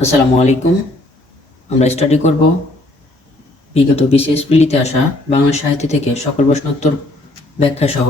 আসসালামু আলাইকুম। আমরা স্টাডি করব বিগত বিশেষ পিলিতে আসা বাংলা সাহিত্য থেকে সকল প্রশ্নোত্তর ব্যাখ্যা সহ।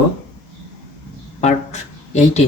পার্ট এইটে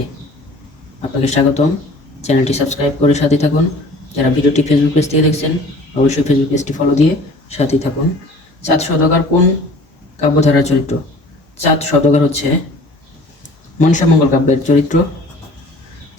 আপনাকে স্বাগতম। চ্যানেলটি সাবস্ক্রাইব করে সাথে থাকুন। যারা ভিডিওটি ফেসবুক পেজ থেকে দেখছেন, অবশ্যই ফেসবুক পেজটি ফলো দিয়ে সাথে থাকুন। চাঁদ সদকার কোন কাব্যধারার চরিত্র? চাঁদ সদকার হচ্ছে মনসামঙ্গল কাব্যের চরিত্র।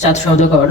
চাঁদ সওদাগর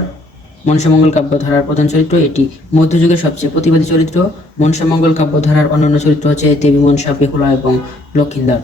মনসামঙ্গল কাব্যধারার প্রধান চরিত্র এটি। মধ্যযুগের সবচেয়ে প্রতিবাদী চরিত্র মনসামঙ্গল কাব্যধারার অন্যান্য চরিত্র হচ্ছে দেবী মনসা, বেহুলা এবং লক্ষিন্দার।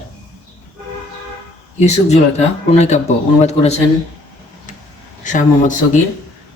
ইউসুফ জুলেখা প্রণয় কাব্য অনুবাদ করেছেন শাহ মোহাম্মদ সগির।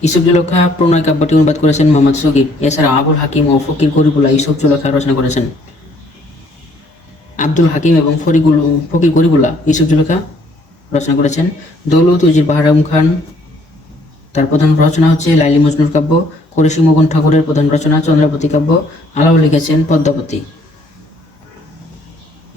ইউসুফ জুলেখা প্রণয় কাব্যটি অনুবাদ করেছেন মোহাম্মদ সগির। এছাড়া আবুল হাকিম ও ফকির গরিবুল্লাহ ইউসুফ জুলেখা রচনা করেছেন। আব্দুল হাকিম এবং ফরিগুল ফকির গরিবুল্লাহ ইউসুফ জুলেখা রচনা করেছেন। দৌলত উজির বাহারাম খান তার প্রধান রচনা হচ্ছে লাইলি মজনুর কাব্য, করেশি মোহন ঠাকুরের প্রধান রচনা, চন্দ্রাবতী কাব্য, আলাও লিখেছেন পদ্মাবতী।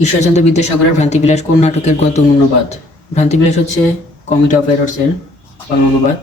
ঈশ্বরচন্দ্র বিদ্যাসাগরের ভ্রান্তিবিলাস কোন নাটকের গত অনুবাদ? ভ্রান্তিবিলাস হচ্ছে কমিটি অফ এরর্সের অনুবাদ।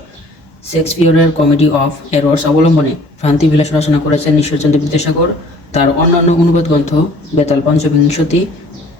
শেক্সপিয়রের কমেডি অফ এরর্স অবলম্বনে ভ্রান্তিবিলাস রচনা করেছেন ঈশ্বরচন্দ্র বিদ্যাসাগর। তার অন্যান্য অনুবাদ গ্রন্থ বেতাল পঞ্চবিংশতি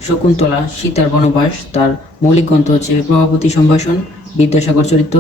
শকুন্তলা, সীতার বনবাস, তার মৌলিক গ্রন্থ হচ্ছে প্রভাবতী সম্ভাষণ, বিদ্যাসাগর চরিত্র,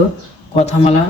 কথামালা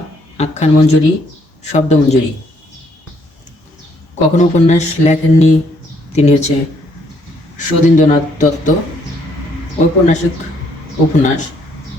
আখ্যান মঞ্জুরি শব্দমঞ্জুরি কখনো উপন্যাস লেখেননি তিনি হচ্ছে সুধীন্দ্রনাথ দত্ত। ঔপন্যাসিক উপন্যাস,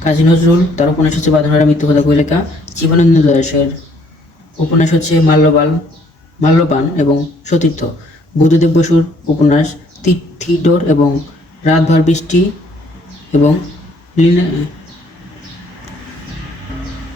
কাজী নজরুল, তার উপন্যাস হচ্ছে বাঁধনারা মৃত্যুকথা কৈলেখা, জীবনানন্দ দাসের উপন্যাস হচ্ছে মাল্যবান মাল্যবান এবং সতীর্থ। বুদ্ধদেব বসুর উপন্যাস থিডোর এবং রাতভর বৃষ্টি এবং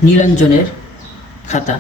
নীলাঞ্জনের খাতা।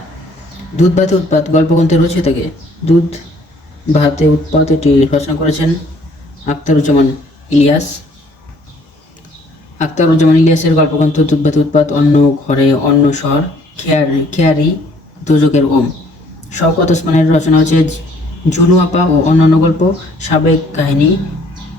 দুধ ভাতে উৎপাত গল্পগ্রন্থের রচিত থেকে দুধ ভাতে উৎপাত, এটি রচনা করেছেন আখতারুজ্জামান ইলিয়াস। আখতারুজ্জামান ইলিয়াসের গল্পগ্রন্থ, দুধ ভাতে উৎপাত অন্য ঘরে অন্য শহর, খেয়ারি খেয়ারি দুযোগের ওম। শওকত ওসমানের রচনা হচ্ছে ঝুনু আপা ও অন্যান্য গল্প, সাবেক কাহিনী,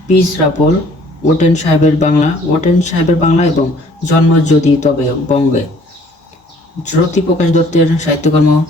পিস রাপল, ওটেন সাহেবের বাংলা, ওটেন সাহেবের বাংলা এবং জন্ম যদি তবে বঙ্গে। জ্যোতি প্রকাশ দত্তের সাহিত্যকর্ম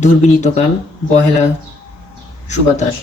দুর্বিনীতকাল বহেলা সুবাতাস।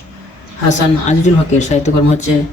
হাসান আজিজুল হকের সাহিত্যকর্ম হচ্ছে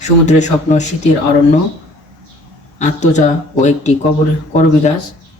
সমুদ্রের স্বপ্ন শীতের অরণ্য, আত্মজা ও একটি কবর, করবি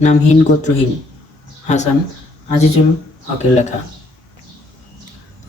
নামহীন গোত্রহীন। হাসান আজিজুল হকের লেখা।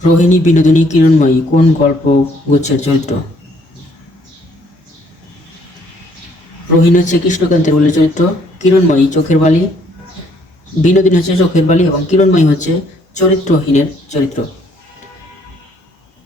রোহিণী বিনোদিনী কিরণময়ী, কোন গল্প গুচ্ছের চরিত্র? রোহিণী হচ্ছে কৃষ্ণকান্তের উল্লেখ চরিত্র। কিরণময়ী চোখের বালি বিনোদিনী হচ্ছে চোখের বালি এবং কিরণময়ী হচ্ছে চরিত্রহীনের চরিত্র।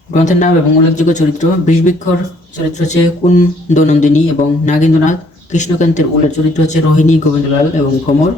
গ্রন্থের নাম এবং উল্লেখযোগ্য চরিত্র, বিষবৃক্ষর চরিত্র হচ্ছে কুন্দনন্দিনী এবং নাগেন্দ্রনাথ। কৃষ্ণকান্তের উল্লেখ চরিত্র হচ্ছে রোহিণী, গোবিন্দলাল এবং ভ্রমর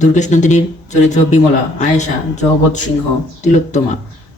দুর্গেশ নন্দিনীর চরিত্র বিমলা, আয়েশা, জগৎ সিংহ, তিলোত্তমা।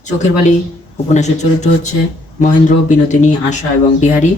চোখের বালি উপন্যাসের চরিত্র হচ্ছে মহেন্দ্র, বিনোদিনী, আশা এবং বিহারী।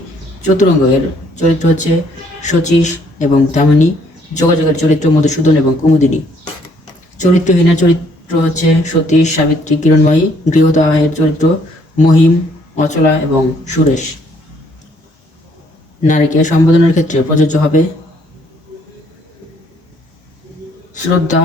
চতুরঙ্গের চরিত্র হচ্ছে শচীশ এবং দামিনী যোগাযোগের চরিত্র মধুসূদন এবং কুমুদিনী। চরিত্রহীনা চরিত্র হচ্ছে সতীশ, সাবিত্রী, কিরণময়ী, গৃহদাহের চরিত্র মহিম, অচলা এবং সুরেশ। নারীকে সম্বোধনের ক্ষেত্রে প্রযোজ্য হবে শ্রদ্ধা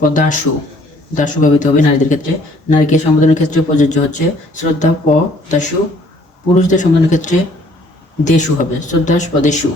প দাসু ব্যবহৃত হবে নারীদের ক্ষেত্রে। নারীকে সম্বোধনের ক্ষেত্রে প্রযোজ্য হচ্ছে শ্রদ্ধা প দাসু পুরুষদের সম্বোধনের ক্ষেত্রে দেশু হবে। শ্রদ্ধা পদেশু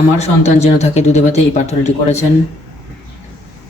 আমার সন্তান যেন থাকে দুধে ভাতে, এই প্রার্থনাটি করেছেন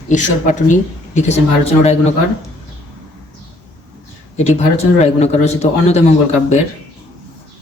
ঈশ্বর পাটনি লিখেছেন ভারতচন্দ্র রায়গুণকার। এটি ভারতচন্দ্র রায়গুণকার রচিত অন্নদামঙ্গল কাব্যের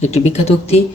একটি বিখ্যাত উক্তি।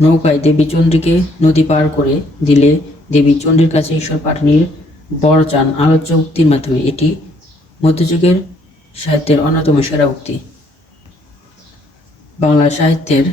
নৌকায় দেবী চণ্ডীকে নদী পার করে দিলে দেবী চণ্ডীর কাছে ঈশ্বর পাটনির বর চান আলোচ্য উক্তির মাধ্যমে। এটি মধ্যযুগের সাহিত্যের অন্যতম সেরা উক্তি। বাংলা সাহিত্যের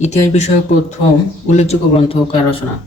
ইতিহাস বিষয়ক প্রথম উল্লেখযোগ্য গ্রন্থ কার রচনা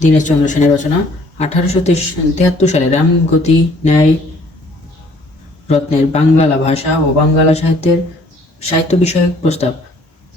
দীনেশচন্দ্র সেনের রচনা। আঠারোশো তেহাত্তর সালে রামগতি ন্যায় রত্নের বাংলা ভাষা ও বাংলা সাহিত্যের সাহিত্য বিষয়ক প্রস্তাব।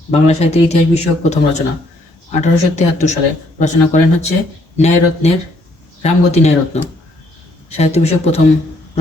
বাংলা সাহিত্যের ইতিহাস বিষয়ক প্রথম রচনা। আঠারোশো তেহাত্তর সালে রচনা করেন হচ্ছে ন্যায়রত্নের রামগতি ন্যায়রত্ন সাহিত্য বিষয়ক প্রথম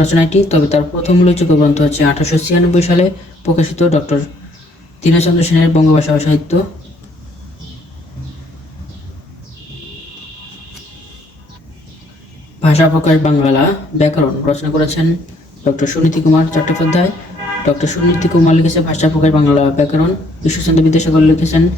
রচনাটি, তবে তার প্রথম উল্লেখযোগ্য গ্রন্থ হচ্ছে আঠারোশো ছিয়ানব্বই সালে প্রকাশিত ডক্টর দীনচন্দ্র সেনের বঙ্গভাষা ও সাহিত্য ভাষা প্রকাশ বাংলা ব্যাকরণ রচনা করেছেন ডক্টর সুনীতি কুমার চট্টোপাধ্যায়। ডক্টর সুনীতি কুমার লিখেছেন ভাষা প্রকাশ বাংলা ব্যাকরণ। ঈশ্বরচন্দ্র বিদ্যাসাগর লিখেছেন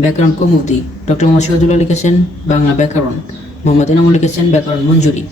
ব্যাকরণ কৌমুদি। ডক্টর মোহাম্মদ লিখেছেন বাংলা ব্যাকরণ। মোহাম্মদ এনামুল লিখেছেন ব্যাকরণ মঞ্জুরি।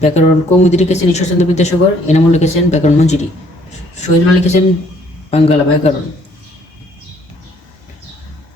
ব্যাকরণ কৌমুদি লিখেছেন ঈশ্বরচন্দ্র বিদ্যাসাগর, এনামুল লিখেছেন ব্যাকরণ মঞ্জুরি। শহীদুল্লাহ লিখেছেন বাংলা ব্যাকরণ।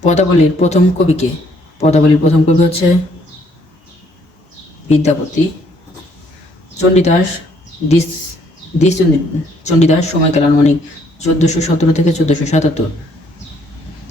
পদাবলীর প্রথম কবিকে পদাবলীর প্রথম কবি হচ্ছে বিদ্যাপতি, চণ্ডীদাস, দিস দিস চণ্ডী- চণ্ডীদাস সময়কাল আনুমানিক চোদ্দোশো সতেরো থেকে চোদ্দোশো সাতাত্তর।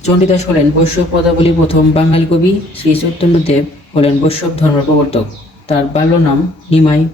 চণ্ডীদাস হলেন বৈষ্ণব পদাবলীর প্রথম বাঙালি কবি শ্রী চৈতন্যদেব হলেন বৈষ্ণব ধর্মের প্রবর্তক। তার বাল্য নাম নিমাই,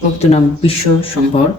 প্রকৃত নাম বিশ্ব সম্ভর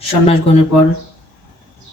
সন্ন্যাস গ্রহণের পর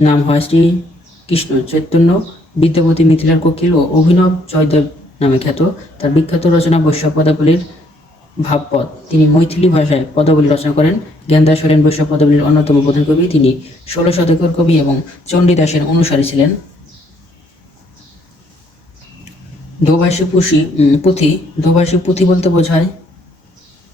নাম হয় শ্রী কৃষ্ণ চৈতন্য। বিদ্যাপতি মিথিলার কোকিল ও অভিনব জয়দেব নামে খ্যাত। তার বিখ্যাত রচনা বৈষ্ণব পদাবলীর ভাবপদ তিনি মৈথিলি ভাষায় পদাবলী রচনা করেন। জ্ঞানদাস হলেন বৈষ্ণব পদাবলীর অন্যতম প্রধান কবি। তিনি ষোলো শতকের কবি এবং চণ্ডীদাসের অনুসারী ছিলেন। দোভাষী পুষি পুঁথি। দোভাষী পুঁথি বলতে বোঝায়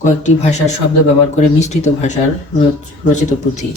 কয়েকটি ভাষার শব্দ ব্যবহার করে মিশ্রিত ভাষার রচ- রচিত পুঁথি।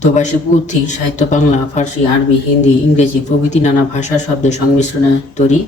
দোভাষী পুঁথি, সাহিত্য, বাংলা, ফার্সি, আরবি, হিন্দি, ইংরেজি প্রভৃতি নানা ভাষার শব্দের সংমিশ্রণে তৈরি।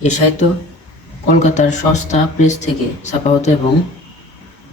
এ সাহিত্য কলকাতার সস্তা প্রেস থেকে ছাপা হতো এবং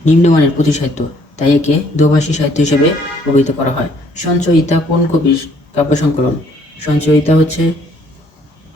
নিম্নমানের পুঁথি সাহিত্য তাই একে দোভাষী সাহিত্য হিসেবে অভিহিত করা হয়। সঞ্চয়িতা কোন কবির কাব্য সংকলন? সঞ্চয়িতা হচ্ছে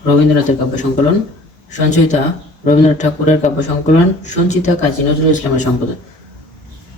রবীন্দ্রনাথের কাব্য সংকলন। সঞ্চয়িতা রবীন্দ্রনাথ ঠাকুরের কাব্য সংকলন। সঞ্চিতা কাজী নজরুল ইসলামের সম্পাদক।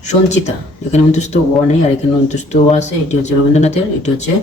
সঞ্চিতা, এখানে অন্তস্থ ও নেই, আর এখানে অন্তস্থ ও আছে, এটি হচ্ছে রবীন্দ্রনাথের, এটি হচ্ছে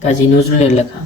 কাজী নজরুলের লেখা।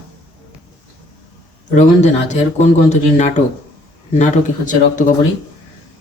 রবীন্দ্রনাথের কোন গ্রন্থটির নাটক নাটকে হচ্ছে রক্তকবরী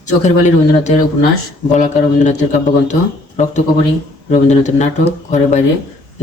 চোখের বালি রবীন্দ্রনাথের উপন্যাস, বলাকার রবীন্দ্রনাথের কাব্যগ্রন্থ রক্তকবরী রবীন্দ্রনাথের নাটক ঘরে বাইরে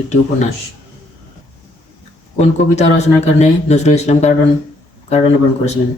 একটি উপন্যাস। কোন কবিতা রচনার কারণে নজরুল ইসলাম কারণ কারণবরণ করেছিলেন?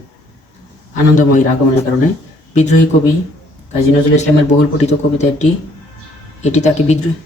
আনন্দময়ীর আগমনের কারণে। বিদ্রোহী কবি কাজী নজরুল ইসলামের বহুল পঠিত কবিতা একটি। এটি তাকে বিদ্রোহী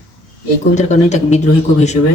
এই কবিতার কারণেই তাকে বিদ্রোহী কবি হিসেবে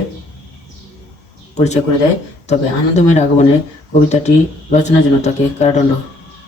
পরিচয় করে দেয়। তবে আনন্দময়ের আগমনে কবিতাটি রচনার জন্য তাকে কারাদণ্ড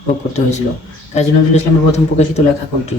ভোগ করতে হয়েছিল। কাজী নজরুল ইসলামের প্রথম প্রকাশিত লেখা কোনটি?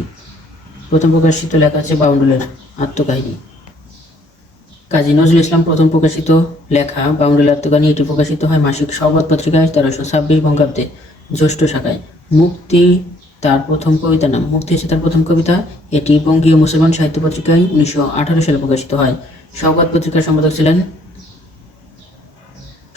প্রথম প্রকাশিত লেখা আছে বাউন্ডুলের আত্মকাহিনী। কাজী নজরুল ইসলাম প্রথম প্রকাশিত লেখা বাউন্ডুলের আত্মকাহিনী, এটি প্রকাশিত হয় মাসিক সংবাদ পত্রিকায় তেরোশো ছাব্বিশ বঙ্গাব্দে জ্যৈষ্ঠ শাখায়। মুক্তি তার প্রথম কবিতা নাম, মুক্তি হচ্ছে তার প্রথম কবিতা। এটি বঙ্গীয় মুসলমান সাহিত্য পত্রিকায় উনিশশো আঠারো সালে প্রকাশিত হয়। সংবাদ পত্রিকার সম্পাদক ছিলেন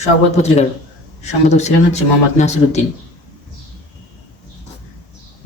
সংবাদ পত্রিকার সম্পাদক ছিলেন হচ্ছে মোহাম্মদ নাসিরুদ্দিন।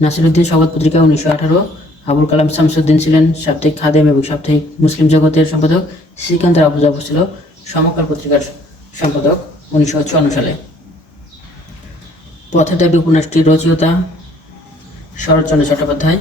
নাসিরুদ্দিন সংবাদ পত্রিকা উনিশশো আঠারো, আবুল কালাম শামসুদ্দিন ছিলেন সাপ্তাহিক খাদেম এবং সাপ্তাহিক মুসলিম জগতের সম্পাদক, শ্রীকান্ত আবু জাফর ছিল সমকাল পত্রিকার সম্পাদক উনিশশো চুয়ান্ন সালে। পথের দাবি উপন্যাসটির রচয়িতা শরৎচন্দ্র চট্টোপাধ্যায়।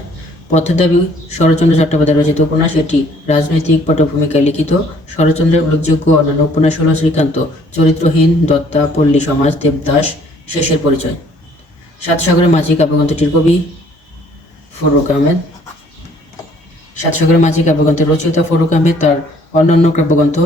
পথের দাবি শরৎচন্দ্র চট্টোপাধ্যায় রচিত উপন্যাস, এটি রাজনৈতিক পটভূমিকায় লিখিত। শরৎচন্দ্রের উল্লেখযোগ্য অন্যান্য উপন্যাস হল শ্রীকান্ত, চরিত্রহীন, দত্তা, পল্লী সমাজ, দেবদাস, শেষের পরিচয়। সাত সাগরের মাঝি কাব্যগ্রন্থটির কবি ফরুক আহমেদ। সাত সাগরের মাঝি কাব্যগ্রন্থের রচয়িতা ফরুক আহমেদ, তার অন্যান্য কাব্যগ্রন্থ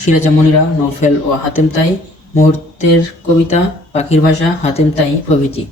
সিরাজা মনিরা নৌফেল ও হাতেম তাই মুহূর্তের কবিতা, পাখির ভাষা হাতেম তাই প্রভৃতি।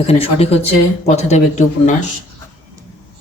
এখানে সঠিক হচ্ছে পথে দেব একটি উপন্যাস।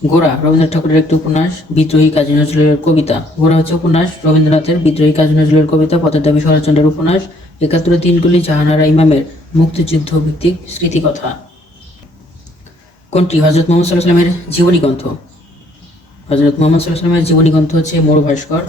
গোড়া রবীন্দ্রনাথ ঠাকুরের একটি উপন্যাস, বিদ্রোহী কাজী নজরুলের কবিতা। গোড়া হচ্ছে উপন্যাস, রবীন্দ্রনাথের বিদ্রোহী কাজী নজরুলের কবিতা পথের দাবি শরৎচন্দ্রের উপন্যাস, একাত্তর দিনগুলি জাহানারা ইমামের মুক্তিযুদ্ধ ভিত্তিক স্মৃতিকথা। কোনটি? হজরত মোহাম্মদ সাল্লাহ সাল্লামের জীবনী গ্রন্থ হজরত মোহাম্মদ সাল্লাহ সাল্লামের জীবনী গ্রন্থ হচ্ছে মরু ভাস্কর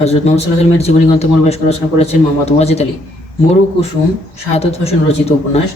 হজরত মোহাম্মদ সাল্লাহ সাল্লামের জীবনী গ্রন্থ মরু ভাস্কর রচনা করেছেন মোহাম্মদ ওয়াজিদ আলী। মরু কুসুম শাহাদত হোসেন রচিত উপন্যাস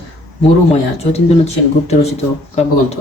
মরু মায়া যতীন্দ্রনাথ সেন গুপ্ত রচিত কাব্যগ্রন্থ।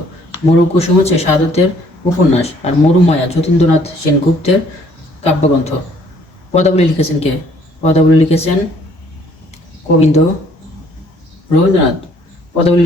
মরু কুসুম হচ্ছে শাহাদতের উপন্যাস আর মরুমায়া যতীন্দ্রনাথ সেন গুপ্তের কাব্যগ্রন্থ। পদাবলী লিখেছেন কে? পদাবলী লিখেছেন গোবিন্দ রবীন্দ্রনাথ। পদাবলী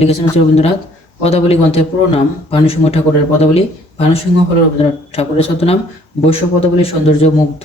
লিখেছেন হচ্ছে রবীন্দ্রনাথ। পদাবলী গ্রন্থের পুরো নাম ভানুসিংহ ঠাকুরের পদাবলী। ভানুসিংহ হল রবীন্দ্রনাথ ঠাকুরের ছদ্মনাম। বৈশ্য পদাবলী সৌন্দর্য মুগ্ধ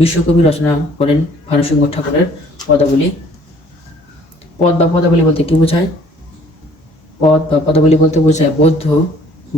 বিশ্বকবি রচনা করেন ভানুসিংহ ঠাকুরের পদাবলী। পদ বা পদাবলী বলতে কি বোঝায়? পদ বা পদাবলী বলতে বোঝায় বৌদ্ধ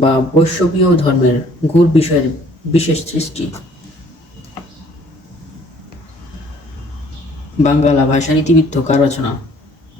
বা বৈষ্ণবীয় ধর্মের গুর বিষয়ের বিশেষ সৃষ্টি। বাংলা ভাষার ইতিবৃত্ত কার রচনা?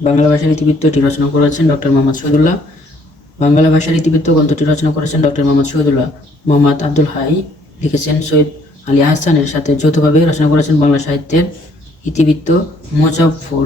বাংলা ভাষার ইতিবৃত্তটি রচনা করেছেন ডক্টর মোহাম্মদ শহীদুল্লাহ। বাংলা ভাষার ইতিবৃত্ত গ্রন্থটি রচনা করেছেন ডক্টর মোহাম্মদ শহীদুল্লাহ। মোহাম্মদ আব্দুল হাই লিখেছেন সৈয়দ আলী আহসানের সাথে যৌথভাবে রচনা করেছেন বাংলা সাহিত্যের ইতিবৃত্ত মোজাফর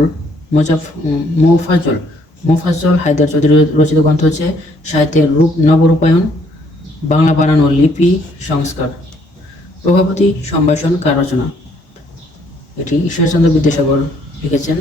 মোজাফ মোফাজল। মোফাজল হায়দার চৌধুরী রচিত গ্রন্থ হচ্ছে সাহিত্যের রূপ নবরূপায়ণ, বাংলা বানানো লিপি সংস্কার। প্রভাবতী সম্ভাষণ কার রচনা? এটি ঈশ্বরচন্দ্র বিদ্যাসাগর লিখেছেন।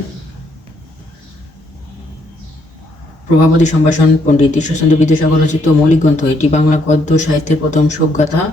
প্রভাবতী সম্ভাষণ পণ্ডিত ঈশ্বরচন্দ্র বিদ্যাসাগর রচিত মৌলিক গ্রন্থ। এটি বাংলা গদ্য সাহিত্যের প্রথম শোকগাথা।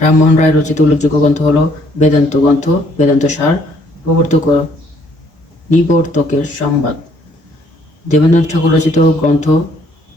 রামমোহন রায় রচিত উল্লেখযোগ্য গ্রন্থ হল বেদান্ত গ্রন্থ, বেদান্ত সার, প্রবর্তক নিবর্তকের সংবাদ। দেবেন্দ্রনাথ ঠাকুর রচিত গ্রন্থ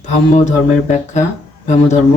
ব্রাহ্ম ধর্মের ব্যাখ্যা, ব্রাহ্ম ধর্ম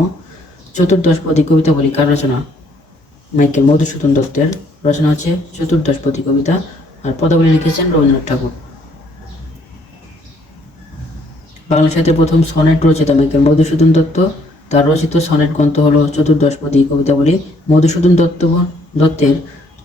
চতুর্দশপদী কবিতাবলী কার রচনা। মাইকেল মধুসূদন দত্তের রচনা হচ্ছে চতুর্দশপদী কবিতা, আর পদাবলী লিখেছেন রবীন্দ্রনাথ ঠাকুর। বাংলা সাহিত্যের প্রথম সনেট রচিতা মাইকেল মধুসূদন দত্ত, তার রচিত সনেট গ্রন্থ হল চতুর্দশপদী কবিতাবলী মধুসূদন দত্ত দত্তের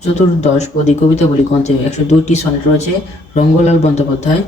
চতুর্দশপদী কবিতাবলী গ্রন্থে একশো দুইটি সনেট রয়েছে। রঙ্গলাল বন্দ্যোপাধ্যায়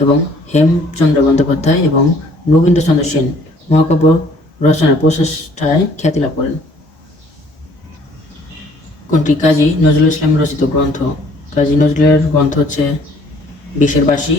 এবং হেমচন্দ্র বন্দ্যোপাধ্যায় এবং রবীন্দ্রচন্দ্র সেন মহাকাব্য রচনার প্রচেষ্টায় খ্যাতি লাভ করেন। কোনটি? কাজী নজরুল ইসলামের রচিত গ্রন্থ। কাজী নজরুলের গ্রন্থ হচ্ছে বিশের বাসী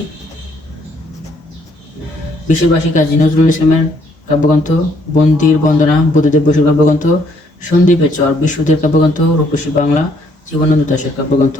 বিশের বাসী কাজী নজরুল ইসলামের কাব্যগ্রন্থ, বন্দির বন্দনা, বুদ্ধদেব বসুর কাব্যগ্রন্থ, সন্দীপের চর বিশুদের কাব্যগ্রন্থ, রূপসী বাংলা, জীবনানন্দ দাসের কাব্যগ্রন্থ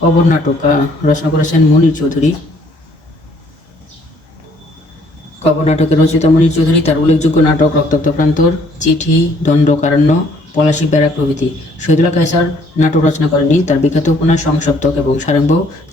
কবর নাটক রচনা করেছেন মনির চৌধুরী। কবর নাটকের রচিতা মনির চৌধুরী তার উল্লেখযোগ্য নাটক রক্তাক্ত প্রান্তর, চিঠি, দণ্ডকারণ্য, পলাশী ব্যারাক প্রভৃতি। শহীদুল্লাহ কায়সার নাটক রচনা করেনি তার বিখ্যাত উপন্যাস সংসপ্তক এবং সারেম্ব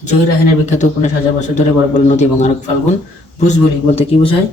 জহির রাহিনের বিখ্যাত উপন্যাস হাজার বছর ধরে বড় বলে নদী এবং আরক ফাল্গুন। ব্রুজবলি বলতে কি বোঝায়?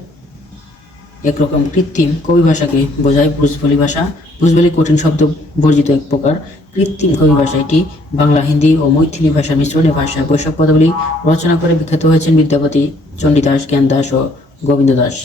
একরকম কৃত্রিম কবি ভাষাকে বোঝায় ব্রুজবলি ভাষা। ব্রুজবলি কঠিন শব্দ বর্জিত এক প্রকার। কৃত্রিম কবি ভাষা এটি। বাংলা, হিন্দি ও মৈথিলি ভাষার মিশ্রণে ভাষা বৈশাখ পদাবলী রচনা করে বিখ্যাত হয়েছেন বিদ্যাপতি চণ্ডীদাস জ্ঞান দাস ও গোবিন্দ দাস।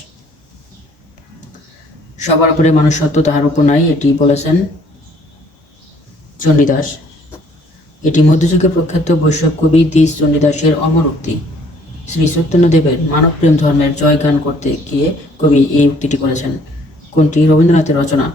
সবার উপরে মানুষ সত্য তাহার উপর নাই, এটি বলেছেন চণ্ডীদাস। এটি মধ্যযুগে প্রখ্যাত বৈষ্ণব কবি দ্বিজ চণ্ডীদাসের অমর উক্তি। শ্রী চৈতন্যদেবের মানবপ্রেম ধর্মের জয়গান করতে গিয়ে কবি এই উক্তিটি করেছেন। কোনটি? রবীন্দ্রনাথের রচনা।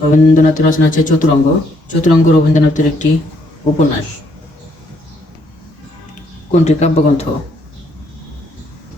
রবীন্দ্রনাথের রচনা হচ্ছে চতুরঙ্গ। চতুরঙ্গ রবীন্দ্রনাথের একটি উপন্যাস। কোনটি? কাব্যগ্রন্থ।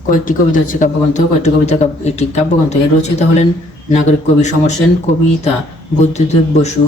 কয়েকটি কবিতা হচ্ছে কাব্যগ্রন্থ, কয়েকটি কবিতা একটি কাব্যগ্রন্থ। এর রচয়িতা হলেন নাগরিক কবি সমর সেন, কবিতা বুদ্ধদেব বসু,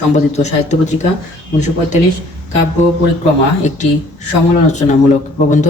সম্পাদিত সাহিত্য পত্রিকা উনিশশো পঁয়তাল্লিশ, কাব্য পরিক্রমা, একটি সমালোচনামূলক প্রবন্ধ,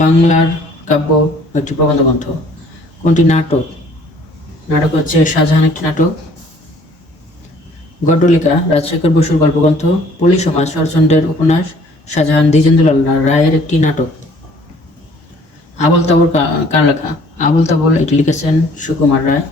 বাংলার কাব্য, একটি প্রবন্ধ গ্রন্থ। কোনটি নাটক? নাটক হচ্ছে শাহজাহান একটি নাটক। গড্ডলিকা, রাজশেখর বসুর গল্পগ্রন্থ, পল্লী সমাজ, শরৎচন্দ্রের উপন্যাস, শাহজাহান দ্বিজেন্দ্রলাল রায়ের একটি নাটক। আবল তাবল কার লেখা? আবল তাবল এটি লিখেছেন সুকুমার রায়।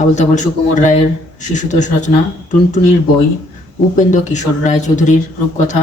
আবল তাবল সুকুমার রায়ের শিশুতোষ রচনা টুনটুনির বই উপেন্দ্র কিশোর রায় চৌধুরীর রূপকথা,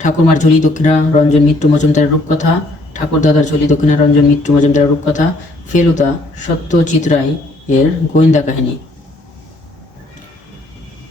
ঠাকুরমার ঝুলি দক্ষিণা রঞ্জন মিত্র মজুমদারের রূপকথা ঠাকুরদাদার ঝুলি দক্ষিণা রঞ্জন মিত্র মজুমদারের রূপকথা, ফেলুদা সত্যজিৎ রায় এর গোয়েন্দা কাহিনী।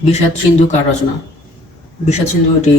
বিষাদ সিন্ধু কার রচনা? বিষাদ সিন্ধু এটি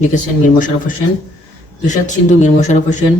লিখেছেন মীর মোশাররফ হোসেন। বিষাদ সিন্ধু মীর মোশাররফ হোসেন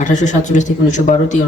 আঠারোশো সাতচল্লিশ থেকে উনিশশো বারোটি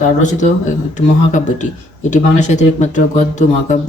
তার রচিত একটি মহাকাব্যটি। এটি বাংলা সাহিত্যের একমাত্র গদ্য মহাকাব্য।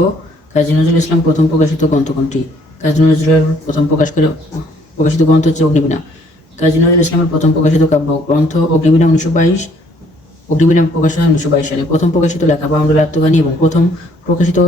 কাজী নজরুল ইসলাম প্রথম প্রকাশিত গ্রন্থ কোনটি কাজী নজরুলের প্রথম প্রকাশ করে প্রকাশিত গ্রন্থ হচ্ছে অগ্নিবীণা। কাজী নজরুল ইসলামের প্রথম প্রকাশিত কাব্য, গ্রন্থ অগ্নিবীণা উনিশশো বাইশ। অগ্নিবীণা প্রকাশ হয় উনিশশো বাইশ সালে। প্রথম প্রকাশিত লেখা বাউন্ডুল আত্মগানী এবং প্রথম প্রকাশিত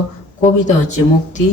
কবিতা হচ্ছে মুক্তি,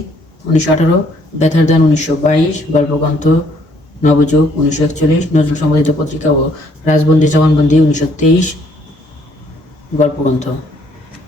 উনিশশো আঠারো। ব্যথার দান উনিশশো বাইশ। গল্পগ্রন্থ নবযুগ, উনিশশো একচল্লিশ, নজরুল সম্পাদিত পত্রিকা ও রাজবন্দি জবানবন্দি, উনিশশো তেইশ। গল্পগ্রন্থ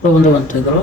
প্রবন্ধ গ্রন্থ এগুলো।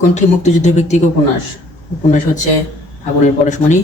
কোনটি মুক্তিযুদ্ধের ব্যক্তিগত উপন্যাস। উপন্যাস হচ্ছে আগুনের পরশমণি।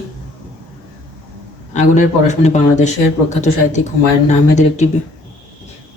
আগুনের পরশমণি বাংলাদেশের প্রখ্যাত সাহিত্যিক হুমায়ুন আহমেদের একটি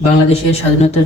বাংলাদেশের স্বাধীনতা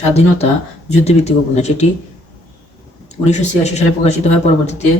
স্বাধীনতা যুদ্ধভিত্তিক উপন্যাস এটি। উনিশশো ছিয়াশি সালে প্রকাশিত হয়। পরবর্তীতে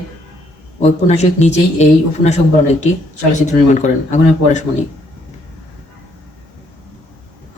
ঔপন্যাসিক নিজেই এই উপন্যাস সম্পর্কে একটি চলচ্চিত্র নির্মাণ করেন আগুনের পরশমণি।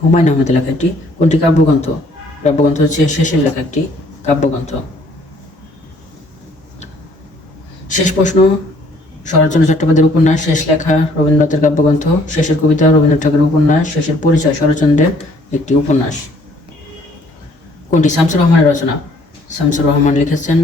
হুমায়ুন আহমেদের লেখা একটি কোনটি কাব্যগ্রন্থ? কাব্যগ্রন্থ হচ্ছে শেষের লেখা একটি কাব্যগ্রন্থ। শেষ প্রশ্ন, শরৎচন্দ্র চট্টোপাধ্যায়ের উপন্যাস, শেষ লেখা রবীন্দ্রনাথের কাব্যগ্রন্থ, শেষের কবিতা রবীন্দ্রনাথ ঠাকুরের উপন্যাস, শেষের পরিচয় শরৎচন্দ্রের একটি উপন্যাস। কোনটি? শামসুর রহমানের রচনা। শামসুর রহমান লিখেছেন,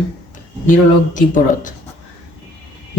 নিরলোক দিব্যরথ।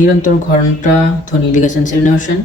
নিরন্তর ঘণ্টা ধ্বনি লিখেছেন সেলিনা হোসেন।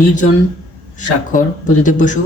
নির্জন স্বাক্ষর বুদ্ধদেব বসু।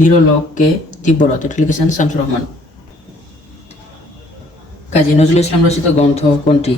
নিরলোককে দিব্যরথ এটা লিখেছেন শামসুর রহমান। কাজী নজরুল ইসলাম রচিত গ্রন্থ কোনটি?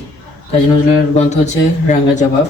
কাজী নজরুলের গ্রন্থ হচ্ছে রাঙ্গা জবাব।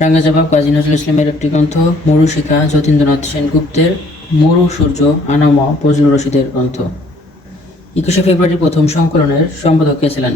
রাঙ্গা জবাব কাজী নজরুল ইসলামের একটি গ্রন্থ মরুশিখা যতীন্দ্রনাথ সেনগুপ্তের মরু সূর্য আনাম ফজলুর রশিদের গ্রন্থ। একুশে ফেব্রুয়ারি প্রথম সংকলনের সম্পাদক কে ছিলেন?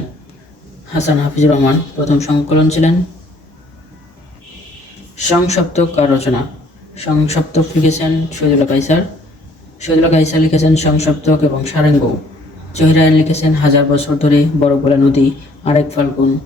হাসান হাফিজুর রহমান প্রথম সংকলন ছিলেন সংসপ্তক রচনা। সংসপ্তক লিখেছেন শহীদুল্লাহ কাইসার শহীদুল্লাহ কাইসার লিখেছেন সংসপ্তক এবং সারেঙ্গ। জহিরায়ন লিখেছেন হাজার বছর ধরে বরফগোলা নদী, আরেক ফাল্গুন।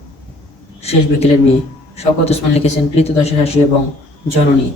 শেষ বিকেলের মেয়ে শওকত ওসমান লিখেছেন কৃতদশের হাসি এবং জননী।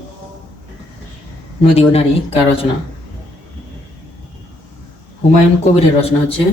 নদী ও নারী কার রচনা? হুমায়ুন কবিরের রচনা হচ্ছে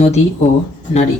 নদী ও নারী।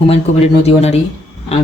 হুমায়ুন কবিরের নদী ও নারী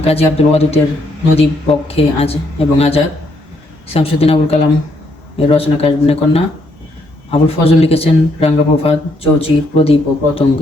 কাজী আব্দুল ওয়াদুদের নদী পক্ষে আজ এবং আজাদ শামসুদ্দিন আবুল কালাম এর রচনা কাশবনের কন্যা। আবুল ফজল লিখেছেন রাঙ্গাপ্রভাত, চৌচির, প্রদীপ ও পতঙ্গ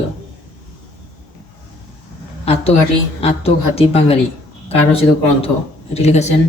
আত্মঘাতী আত্মঘাতী বাঙালি, কার রচিত গ্রন্থ? এটি লিখেছেন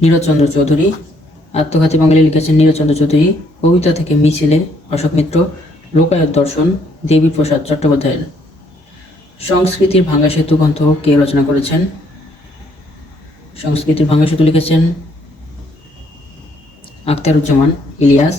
নীরজচন্দ্র চৌধুরী। আত্মঘাতী বাঙালি লিখেছেন নীরজচন্দ্র চৌধুরী। কবিতা থেকে মিছিলে অশোক মিত্র, লোকায়ত দর্শন, দেবী প্রসাদ চট্টোপাধ্যায়ের। সংস্কৃতির ভাঙ্গা সেতু গ্রন্থ কে রচনা করেছেন? সংস্কৃতির ভাঙ্গা সেতু লিখেছেন আখতারুজ্জামান ইলিয়াস।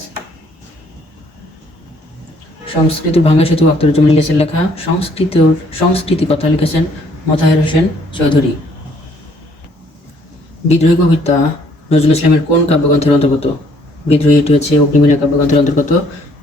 সংস্কৃতির ভাঙ্গা সেতু আখতারুজ্জামান ইলিয়াসের লেখা। সংস্কৃত সংস্কৃতি কথা লিখেছেন মোতাহের হোসেন চৌধুরী। বিদ্রোহী কবিতা নজরুল ইসলামের কোন কাব্যগ্রন্থের অন্তর্গত? বিদ্রোহী এটি হচ্ছে অগ্নিবীণা কাব্যগ্রন্থের অন্তর্গত।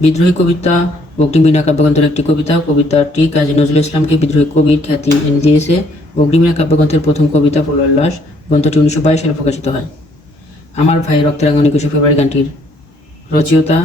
বিদ্রোহী কবিতা অগ্নিবীণা কাব্যগ্রন্থের একটি কবিতা, কবিতাটি কাজী নজরুল ইসলামকে বিদ্রোহী কবির খ্যাতি এনে দিয়েছে। অগ্নিবীণা কাব্যগ্রন্থের প্রথম কবিতা প্রলয়োল্লাস গ্রন্থটি উনিশশো বাইশ সালে প্রকাশিত হয়। আমার ভাই রক্তের একুশে ফেব্রুয়ারি গানটির রচয়িতা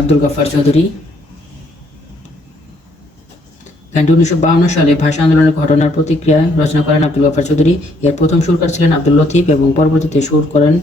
আব্দুল গফার চৌধুরী। গানটি উনিশশো বাউন্ন সালে ভাষা আন্দোলনের ঘটনার প্রতিক্রিয়ায় রচনা করেন আব্দুল গফার চৌধুরী। এর প্রথম সুরকার ছিলেন আব্দুল লতিফ এবং পরবর্তীতে সুর করেন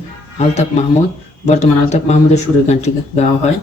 আলতাফ মাহমুদ। বর্তমান আলতাফ মাহমুদের সুরের গানটি গাওয়া হয়।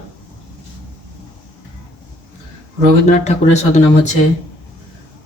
রবীন্দ্রনাথ ঠাকুরের ছদ্মনাম হচ্ছে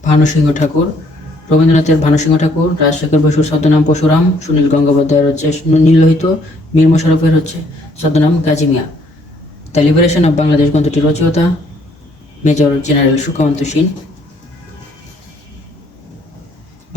ভানুসিংহ ঠাকুর। রবীন্দ্রনাথের ভানুসিংহ ঠাকুর, রাজশেখর বসুর ছদ্মনাম পশুরাম, সুনীল গঙ্গোপাধ্যায়ের হচ্ছে নীললোহিত মীর মোশারফের হচ্ছে ছদ্মনাম Gazi Mia. The liberation of Bangladesh গ্রন্থটির রচয়িতা মেজর জেনারেল সুকান্ত সিং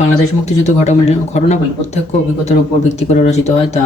বাংলাদেশ মুক্তিযুদ্ধ ঘটনা ঘটনাবলী প্রত্যক্ষ অভিজ্ঞতার উপর ভিত্তি করে রচিত হয় তা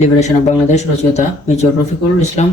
লিবারেশন অব বাংলাদেশ রচয়িতা মেজর রফিকুল ইসলাম।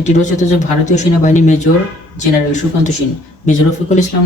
এটি রচিত যে ভারতীয় সেনাবাহিনী major general Sukhwant Singh. Major Rafiqul Islam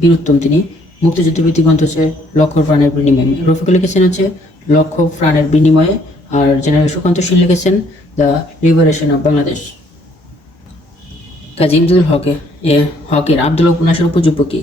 Bir Uttam তিনি। মুক্তিযুদ্ধ ভিত্তিক গ্রন্থ হচ্ছে লক্ষ প্রাণের বিনিময়ে। রফিকুল লিখেছেন হচ্ছে লক্ষ প্রাণের বিনিময়ে আর জেনারেল সুকান্ত সিং লিখেছেন the liberation of Bangladesh. Kazi Imdul হকে এ হকের আব্দুল উপন্যাসের উপযোগ্য কি?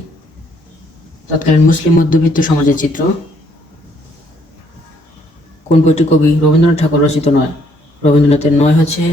তৎকালীন মুসলিম মধ্যবিত্ত সমাজের চিত্র। কোন বইটি কবি রবীন্দ্রনাথ ঠাকুর রচিত নয়? রবীন্দ্রনাথের নয় হচ্ছে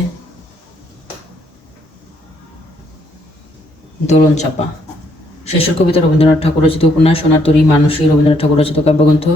দোলন চাপা। শেষের কবিতা রবীন্দ্রনাথ ঠাকুর রচিত উপন্যাস, সোনার তরী, মানসী, রবীন্দ্রনাথ ঠাকুর রচিত কাব্যগ্রন্থ,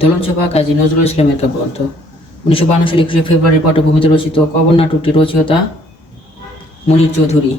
দোলন চাপা, কাজী নজরুল ইসলামের কাব্যগ্রন্থ। উনিশশো বান্ন সালে একুশে ফেব্রুয়ারি পটভূমিতে রচিত কবর নাটকটি রচয়িতা মনির চৌধুরী।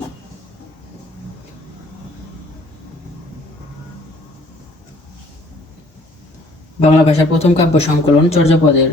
বাংলা ভাষার প্রথম কাব্য সংকলন চর্যাপদের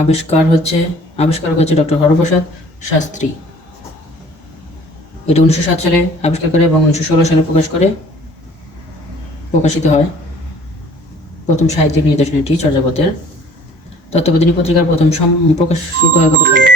আবিষ্কার হচ্ছে আবিষ্কার হচ্ছে ডক্টর হরপ্রসাদ শাস্ত্রী। এটি উনিশশো সাত সালে আবিষ্কার করে এবং উনিশশো ষোলো সালে প্রকাশ করে, প্রকাশিত হয়। প্রথম সাহিত্যিক নির্দেশনাটি চর্যাপদের তত্ত্ববোধিনী পত্রিকার প্রথম প্রকাশিত হয় কত সালে?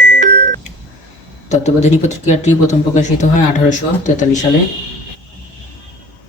তত্ত্ববোধিনী পত্রিকাটি প্রথম প্রকাশিত হয় আঠারোশো তেতাল্লিশ সালে।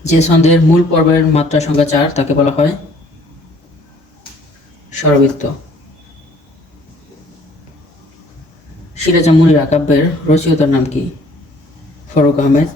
যে ছন্দের মূল পর্বের মাত্রা সংখ্যা চার তাকে বলা হয় স্বরবৃত্ত। সিরাজা মুনিরা কাব্যের রচয়িতার নাম কি? ফরুক আহমেদ।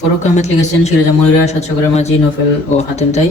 ফরুক আহমেদ লিখেছেন সিরাজা মুনিরা সাতসাগরের মাঝি, নোফেল ও হাতেম তাই।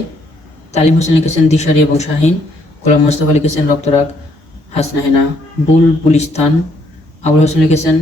তালিম হোসেন লিখেছেন দিশারি এবং শাহিন। গোলাম মোস্তফা লিখেছেন রক্তরাগ হাসনাহেনা, বুল বুলিস্তান। আবুল হোসেন লিখেছেন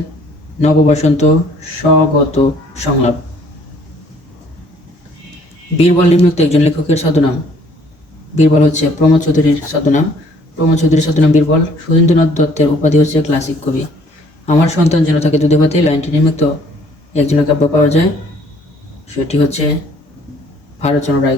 নববসন্ত স্বগত সংলাপ। বীরবল নিম্নোক্ত একজন লেখকের ছদ্মনাম বীরবল হচ্ছে প্রমোদ চৌধুরীর ছদ্মনাম প্রমোদ চৌধুরীর ছদ্মনাম বীরবল। সুরেন্দ্রনাথ দত্তের উপাধি হচ্ছে ক্লাসিক কবি। আমার সন্তান যেন থাকে দুধে ভাতে লাইনটি নিমিত্ত একজনের কাব্য পাওয়া যায়। সেটি হচ্ছে ভারতচন্দ্র রায়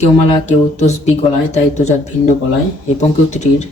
কেউ মালা, কেউ তসবি গলায়, তাই তো জাত ভিন্ন বলায়। এই পঙ্ক্তিটির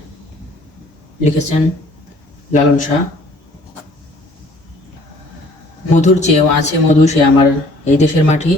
লিখেছেন লালন শাহ। মধুর চেয়েও আছে মধু, সে আমার এই দেশের মাটি।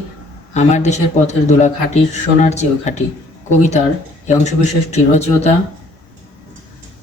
আমার দেশের পথের দোলা খাঁটি সোনার চেয়েও খাঁটি। কবিতার এই অংশবিশেষটি রচয়িতা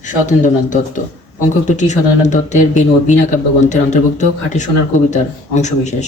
সতেন্দ্রনাথ দত্ত। অঙ্কটি সতেন্দ্রনাথ দত্তের বিন কাব্যগ্রন্থের অন্তর্ভুক্ত খাঁটি সোনার কবিতার অংশবিশেষ।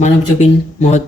মানব জীবন মহৎ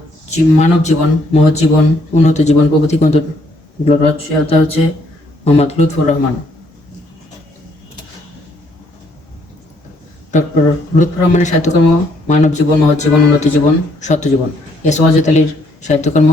মানব জীবন মহৎ জীবন উন্নত জীবন প্রভৃতি গ্রন্থগুলোর রচয়িতা হচ্ছে মোহাম্মদ লুৎফুর রহমান। ডক্টর লুৎফুর রহমানের সাহিত্যকর্ম মানব জীবন মহৎ জীবন উন্নতি জীবন, সত্য জীবন। এস ওয়াজেদ আলীর সাহিত্যকর্ম,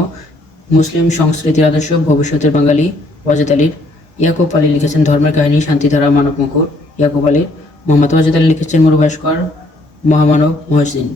মুসলিম সংস্কৃতির আদর্শ ভবিষ্যতের বাঙালি ওয়াজেদ আলীর ইয়াকুব আলী লিখেছেন ধর্মের কাহিনী শান্তিধারা মানব মুকুর ইয়াকুব আলীর মোহাম্মদ ওয়াজেদ আলী লিখেছেন মরুভাস্কর, মহামানব মহসিন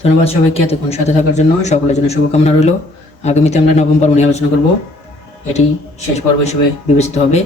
ধন্যবাদ সবাইকে এতক্ষণ সাথে থাকার জন্য। সকলের জন্য শুভকামনা রইল। আগামীতে আমরা নবম পর্ব নিয়ে আলোচনা করব। এটি শেষ পর্ব হিসেবে বিবেচিত হবে।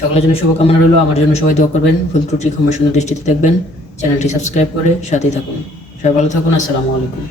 সকলের জন্য শুভকামনা রইল। আমার জন্য সবাই দোয়া করবেন। ভুল ত্রুটি ক্ষমা সুন্দর দৃষ্টিতে দেখবেন। চ্যানেলটি সাবস্ক্রাইব করে সাথেই থাকুন। সবাই ভালো থাকুন। আসসালামু আলাইকুম।